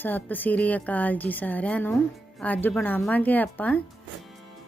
ਸਤਿ ਸ੍ਰੀ ਅਕਾਲ ਜੀ ਸਾਰਿਆਂ ਨੂੰ। ਅੱਜ ਬਣਾਵਾਂਗੇ ਆਪਾਂ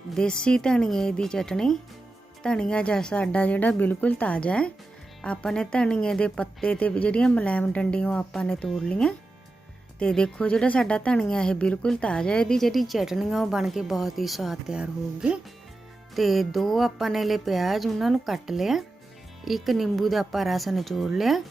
ਦੇਸੀ ਧਨੀਏ ਦੀ ਚਟਣੀ। ਧਨੀਆ ਜਾਂ ਸਾਡਾ ਜਿਹੜਾ ਬਿਲਕੁਲ ਤਾਜ਼ਾ ਹੈ। ਆਪਾਂ ਨੇ ਧਨੀਏ ਦੇ ਪੱਤੇ ਤੇ ਜਿਹੜੀਆਂ ਮਲੈਮ ਡੰਡੀਆਂ ਉਹ ਆਪਾਂ ਨੇ ਤੋੜ ਲਈਆਂ। ਤੇ ਦੇਖੋ ਜਿਹੜਾ ਸਾਡਾ ਧਨੀਆ ਇਹ ਬਿਲਕੁਲ ਤਾਜ਼ਾ ਹੈ। ਇਹਦੀ ਜਿਹੜੀ ਚਟਣੀ ਆ ਉਹ ਬਣ ਕੇ ਬਹੁਤ ਹੀ ਸਵਾਦ ਤਿਆਰ ਹੋਊਗੀ। ਤੇ ਦੋ ਆਪਾਂ ਨੇ ਲੈ ਪਿਆਜ਼, ਉਹਨਾਂ ਨੂੰ ਕੱਟ ਲਿਆ। ਇੱਕ ਨਿੰਬੂ ਦਾ ਆਪਾਂ ਰਸ ਨਿਚੋੜ ਲਿਆ।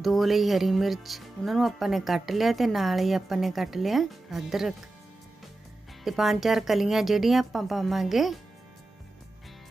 ਦੋ ਲਈ ਹਰੀ ਮਿਰਚ, ਉਹਨਾਂ ਨੂੰ ਆਪਾਂ ਨੇ ਕੱਟ ਲਿਆ ਤੇ ਨਾਲ ਹੀ ਆਪਾਂ ਨੇ ਕੱਟ ਲਿਆ ਅਦਰਕ। ਤੇ ਪੰਜ ਚਾਰ ਕਲੀਆਂ ਜਿਹੜੀਆਂ ਆਪਾਂ ਪਾਵਾਂਗੇ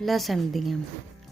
ਲਸਣ ਦੀਆਂ।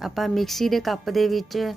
ਆਪਾਂ ਮਿਕਸੀ ਦੇ ਕੱਪ ਦੇ ਵਿੱਚ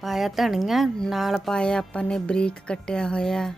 ਪਾਇਆ ਧਨੀਆ, ਨਾਲ ਪਾਇਆ ਆਪਾਂ ਨੇ ਬਰੀਕ ਕੱਟਿਆ ਹੋਇਆ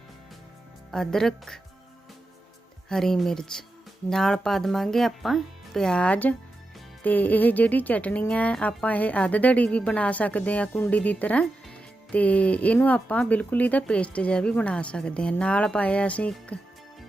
ਅਦਰਕ, ਹਰੀ ਮਿਰਚ। ਨਾਲ ਪਾ ਦਵਾਂਗੇ ਆਪਾਂ ਪਿਆਜ਼ ਤੇ ਇਹ ਜਿਹੜੀ ਚਟਨੀ ਹੈ ਆਪਾਂ ਇਹ ਅੱਧ ਅੱਧਦੜੀ ਵੀ ਬਣਾ ਸਕਦੇ ਆ ਕੁੰਡੀ ਦੀ ਤਰ੍ਹਾਂ ਤੇ ਇਹਨੂੰ ਆਪਾਂ ਬਿਲਕੁਲ ਇਹਦਾ ਪੇਸਟ ਜਿਹਾ ਵੀ ਬਣਾ ਸਕਦੇ ਹਾਂ। ਨਾਲ ਪਾਇਆ ਅਸੀਂ ਇੱਕ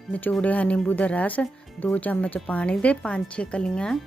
ਨਿਚੋੜਿਆ ਹੋਇਆ ਨਿੰਬੂ ਦਾ ਰਸ 2 ਚਮਚ ਪਾਣੀ ਦੇ 5-6 ਕਲੀਆਂ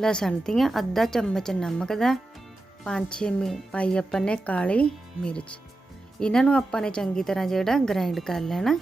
ਲਸਣ ਦੀਆਂ, ਅੱਧਾ ਚਮਚ ਨਮਕ ਦਾ 5-6 ਪਾਈ ਆਪਾਂ ਨੇ ਕਾਲੀ ਮਿਰਚ। ਇਹਨਾਂ ਨੂੰ ਆਪਾਂ ਨੇ ਚੰਗੀ ਤਰ੍ਹਾਂ ਜਿਹੜਾ ਗ੍ਰਾਈਂਡ ਕਰ ਲੈਣਾ।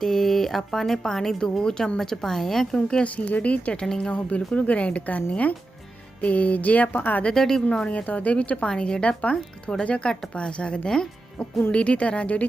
ਤੇ ਆਪਾਂ ਨੇ ਪਾਣੀ 2 ਚਮਚ ਪਾਏ ਆ, ਕਿਉਂਕਿ ਅਸੀਂ ਜਿਹੜੀ ਚਟਣੀ ਆ ਉਹ ਬਿਲਕੁਲ ਗ੍ਰਾਈਂਡ ਕਰਨੀ ਹੈ ਤੇ ਜੇ ਆਪਾਂ ਆਦਤੜੀ ਬਣਾਉਣੀ ਹੈ ਤਾਂ ਉਹਦੇ ਵਿੱਚ ਪਾਣੀ ਜਿਹੜਾ ਆਪਾਂ ਥੋੜਾ ਜਿਹਾ ਘੱਟ ਪਾ ਸਕਦੇ ਹਾਂ। ਉਹ ਕੁੰਡੀ ਦੀ ਤਰ੍ਹਾਂ ਜਿਹੜੀ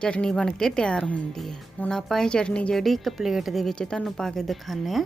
ਚਟਨੀ ਬਣ ਕੇ ਤਿਆਰ ਹੁੰਦੀ ਹੈ। ਹੁਣ ਆਪਾਂ ਇਹ ਚਟਨੀ ਜਿਹੜੀ ਇੱਕ ਪਲੇਟ ਦੇ ਵਿੱਚ ਤੁਹਾਨੂੰ ਪਾ ਕੇ ਦਿਖਾਣੇ ਆ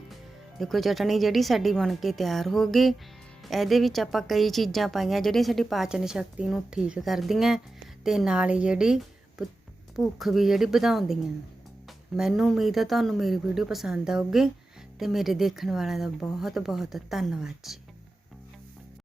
ਦੇਖੋ ਚਟਨੀ ਜਿਹੜੀ ਸਾਡੀ ਬਣ ਕੇ ਤਿਆਰ ਹੋ ਗਈ। ਇਹਦੇ ਵਿੱਚ ਆਪਾਂ ਕਈ ਚੀਜ਼ਾਂ ਪਾਈਆਂ ਜਿਹੜੀਆਂ ਸਾਡੀ ਪਾਚਨ ਸ਼ਕਤੀ ਨੂੰ ਠੀਕ ਕਰਦੀਆਂ ਤੇ ਨਾਲ ਹੀ ਜਿਹੜੀ ਭੁੱਖ ਵੀ ਜਿਹੜੀ ਵਧਾਉਂਦੀਆਂ। ਮੈਨੂੰ ਉਮੀਦ ਹੈ ਤੁਹਾਨੂੰ ਮੇਰੀ ਵੀਡੀਓ ਪਸੰਦ ਆਊਗੀ। ਤੇ ਮੇਰੇ ਦੇਖਣ ਵਾਲਿਆਂ ਦਾ ਬਹੁਤ ਬਹੁਤ ਧੰਨਵਾਦ ਜੀ।